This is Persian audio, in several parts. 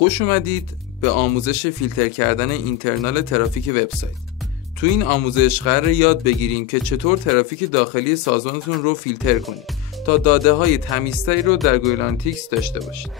خوش اومدید به آموزش فیلتر کردن internal traffic وبسایت. تو این آموزش قرار یاد بگیریم که چطور ترافیک داخلی سازمانتون رو فیلتر کنید تا داده های تمیزتری رو در Google Analytics داشته باشید.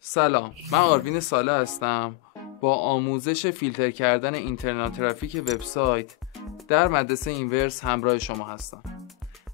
سلام من آروین ساله هستم با آموزش فیلتر کردن internal traffic وبسایت در مدرسه اینورس همراه شما هستم.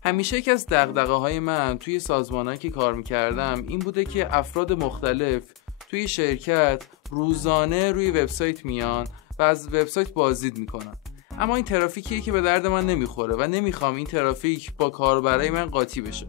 همیشه یکی از دغدغه های من توی سازمانهایی که کار می‌کردم این بوده که افراد مختلف توی شرکت روزانه روی وبسایت میان و از وبسایت بازدید می‌کنن. اما این ترافیکیه که به درد من نمی‌خوره و نمی‌خوام این ترافیک با کاربرای من قاطی بشه.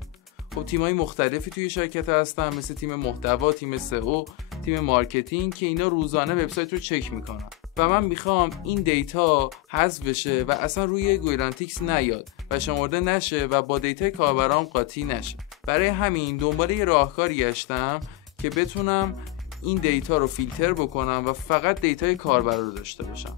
خب تیمای مختلفی توی شرکت هستن مثل تیم محتوا، تیم SEO، تیم marketing که اینا روزانه وبسایت رو چک می‌کنن. و من می‌خوام این data حذف بشه و اصلا روی Google Analytics نیاد و شمرده نشه و با data کاربرام قاطی نشه. برای همین دنبال یه راهکاری گشتم که بتونم این data رو فیلتر بکنم و فقط data ی کاربر رو داشته باشم.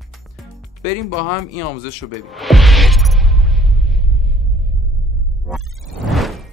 بریم با هم این آموزش رو ببینیم.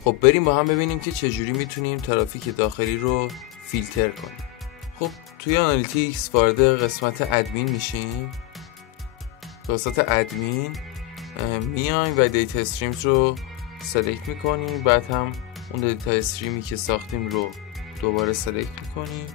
خب بریم با هم ببینیم که چجوری می‌تونیم ترافیک داخلی رو فیلتر کنیم. خب توی Analytics وارد قسمت ادمین میشیم؟ قسمت ادمین میایم و data streams رو select می‌کنیم. بعد هم اون data stream ی که ساختیم رو دوباره select می‌کنیم.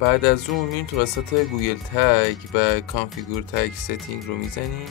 بعد از اون میریم تو قسمت Google tag و configure tag setting رو می‌زنیم.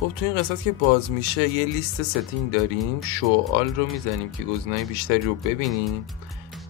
خب تو این قسمت که باز میشه یه لیست setting داریم show all رو می‌زنیم که گزینه‌های بیشتری رو ببینیم.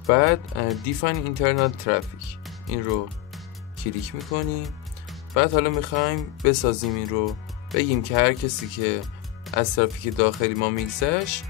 بعد define internal traffic این رو کلیک می‌کنیم. بعد حالا می‌خوایم بسازیم این رو. بگیم که هر کسی که از ترافیک داخلی ما میگذشت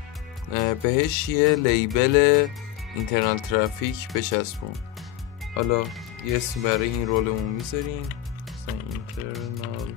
بهش یه label internal traffic بچسبون. حالا یه اسم برای این rule مون می‌ذاریم. مثلا internal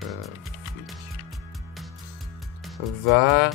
traffic و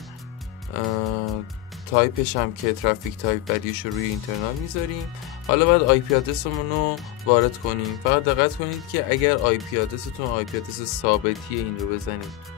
تایپش هم که traffic type value ش رو روی internal می‌ذاریم. حالا باید IP address مون رو وارد کنیم. فقط دقت کنید که اگر IP address تون IP address ثابتی این رو بزنید.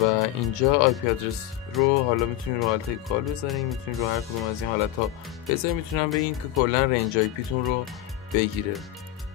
و اینجا IP address رو حالا می‌تونید رو حالت کال بزنید. می‌تونید رو هر کدوم از این حالت ها بذارید. می‌تونم به این که کلا range IP تون رو بگیره.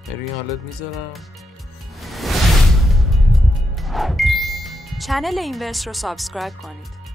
روی این حالت می‌ذارم. channel اینورس رو subscribe کنید.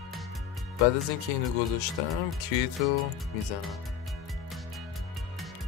بعد از اینکه اینو گذاشتم create رو می‌زنم.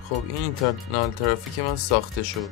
خب این internal traffic من ساخته شد.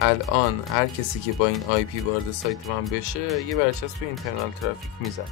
الان هر کسی که با این IP وارد سایت من بشه یه برچسب internal traffic می‌زنه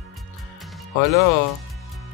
حالا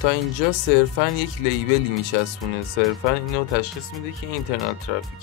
تا اینجا صرفا یک label ی میچسبونه. صرفا اینو تشخیص میده که internal traffic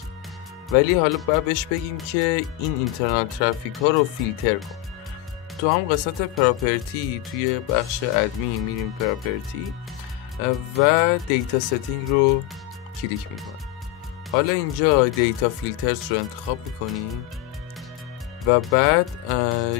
ولی حالا باید بهش بگیم که این internal traffic ها رو فیلتر کن. تو هم قسمت property توی بخش ادمین میریم property و data setting رو کلیک می‌کنیم. حالا اینجا data filters رو انتخاب می‌کنیم و بعد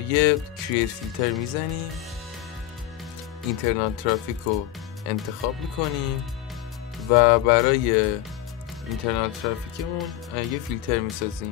یه create filter می‌زنیم. internal traffic رو انتخاب می‌کنیم و برای internal traffic مون یه فیلتر می‌سازیم.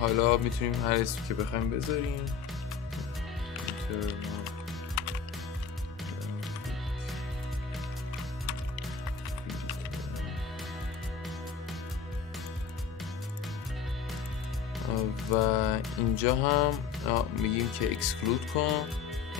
حالا می‌تونیم هر اسمی که بخوایم بذاریم. و اینجا هم میگیم که exclude کن.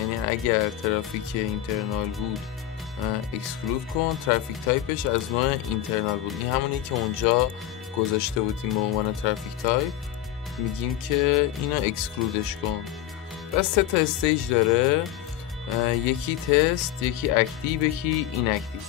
یعنی اگر ترافیک internal بود exclude کن. traffic type ش از نوع internal بود. این همونی که اونجا گذاشته بودیم به عنوان traffic type. میگیم که اینو exclude ش کن. و سه تا stage داره. یکی تست یکی active یکی inactive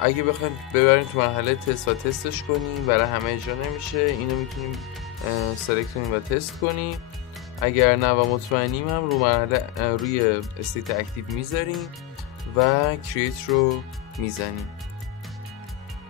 اگه بخوایم ببریم تو مرحله تست و تستش کنیم برای همه اجرا نمیشه. اینو می‌تونیم select کنیم و تست کنیم. اگر نه و مطمئنیم هم رو مرحله روی state active می‌ذاریم و create رو می‌زنیم.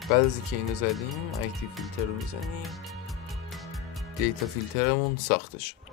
بعد از اینکه اینو زدیم active filter رو می‌زنیم. data filter مون ساخته شد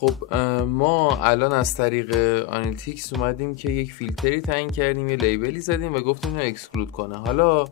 خب ما الان از طریق Analytics اومدیم که یک فیلتری تعیین کردیم یه label ی زدیم و گفتیم اینو exclude کنه. حالا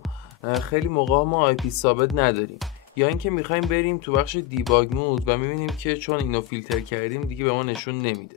خیلی موقع ما IP ثابت نداریم. یا اینکه می‌خوایم بریم تو بخش debug mode و می‌بینیم که چون اینو فیلتر کردیم دیگه به ما نشون نمیده.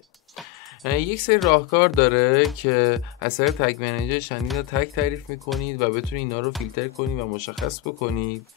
یک سری راهکار داره که از Tag Manager شنید رو tag تعریف می‌کنید و بتونید اینا رو فیلتر کنید و مشخص بکنید.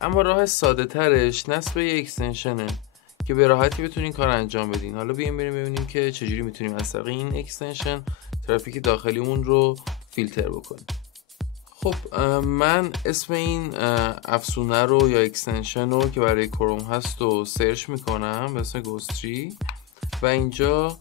اما راه ساده ترش نصب یه extension ه. که به راحتی بتونین کار انجام بدین. حالا بیایم بریم ببینیم که چجوری می‌تونیم از طریق این extension ترافیک داخلیمون رو فیلتر بکنیم. خب من اسم این افزونه رو یا extension رو که برای کروم هست و سرچ می‌کنم به اسم و اینجا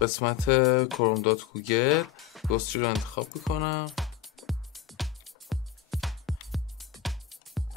قسمت Chrome dot Google Ghostery رو انتخاب می‌کنم.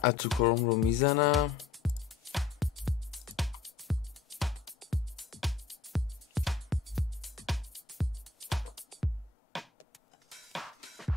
add to Chrome رو می‌زنم.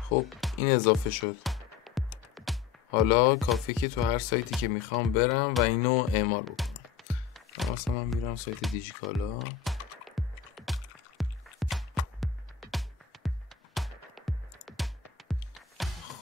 خب این اضافه شد. حالا کافیه که تو هر سایتی که می‌خوام برم و اینو اعمال بکنم. مثلا من میرم سایت دیجیکالا.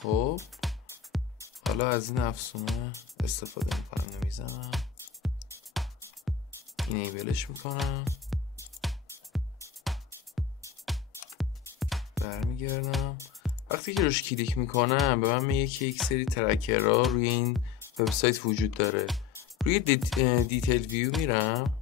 خب حالا از این افسونه استفاده می‌کنم نمی‌زنم این ایبلش می‌کنم. برمیگردم. وقتی که روش کلیک می‌کنم به من میگه که یک سری ترکرها روی این وبسایت وجود داره. روی دیتیل ویو میرم.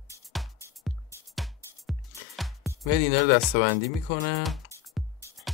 میاد اینا رو دستبندی می‌کنه.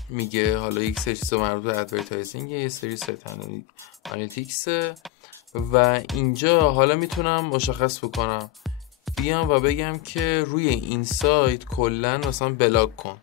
میگه حالا یک سری چیز مربوط به advertising یه سری site analytics و اینجا حالا می‌تونم مشخص بکنم. بیام و بگم که روی این سایت کلا مثلا block کن.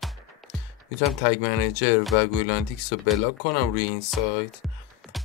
می‌تونم Tag Manager و Google Analytics رو block کنم روی این سایت.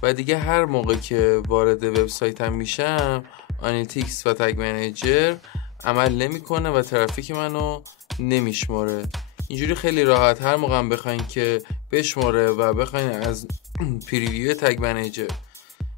و دیگه هر موقع که وارد وبسایتم میشم Analytics و Tag Manager عمل نمی‌کنه و ترافیک منو نمیشماره. اینجوری خیلی راحت هر موقع بخواین که بشماره و بخواین از preview Tag Manager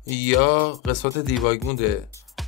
یا قسمت debug mode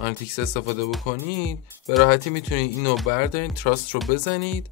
Analytics استفاده بکنید به راحتی می‌تونید اینو بردارین trust رو بزنید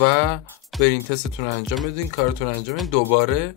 و برین تستتون رو انجام بدین کارتون رو انجام بدین دوباره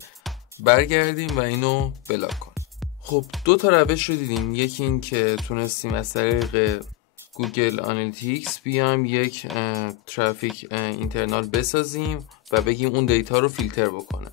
برگردیم و اینو block کن. خب دو تا روش رو دیدیم. یکی این که تونستیم از طریق Google Analytics بیام یک ترافیک internal بسازیم و بگیم اون data رو فیلتر بکنه.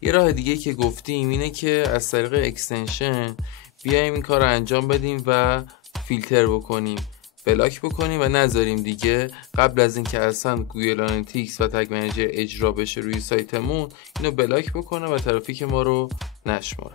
یه راه دیگه که گفتیم اینه که از طریق extension بیایم این کار رو انجام بدیم و فیلتر بکنیم block بکنیم و نذاریم دیگه. قبل از اینکه اصلا Google Analytics و Tag Manager اجرا بشه روی سایتمون اینو block بکنه و ترافیک ما رو نشماره.